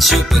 Super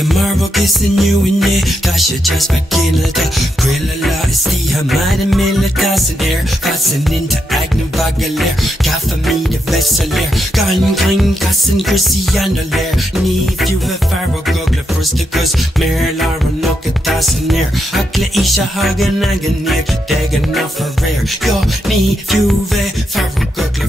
Kayla Marvel kissing you and yeah. Tasha just back in the grill a lot. It's the Hamada Militas in air. Fasten into Agnem Bagalair. Kaffa me the vessel air. Gan kind Cassin Christiana Lair. Ni if you a Pharaoh Gugler first because Mare Lara Nuka Tassin air. Akla Isha Agan near. Dagan off a rare. Yo, if you a Pharaoh Gugler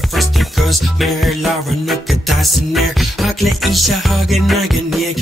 first air. Akla Isha Hagan Agan near. Dagan off a and got the the and a and a for creek and lay mata coney earth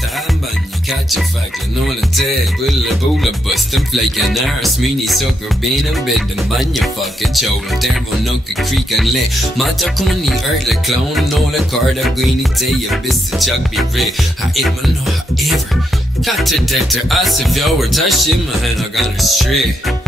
the that I'm banya catch a fucking on and take Bulla boola bust and flake and arse meanie sucker bean and bed and banya fucking chow There will nuka creek and lay. Mata kuni earth the clown no the card of greenie tay your bist chuck be ray I ain't man no ever. Got to detector us if y'all were touching my hand I gonna stray Ni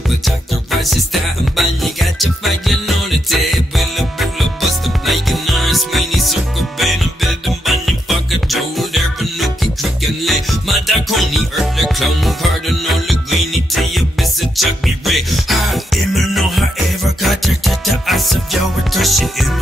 dolkin super Dr. Racist and banya got your fighting on the table a bull a bust up like an orange weenie sucker ben a bed and banya fuck a joel there for nookie creek and lay mata coney earth the clown. Pardon all the greenie to your best chuck me ray. Ha ima no ha ever got her to the ass of your touch it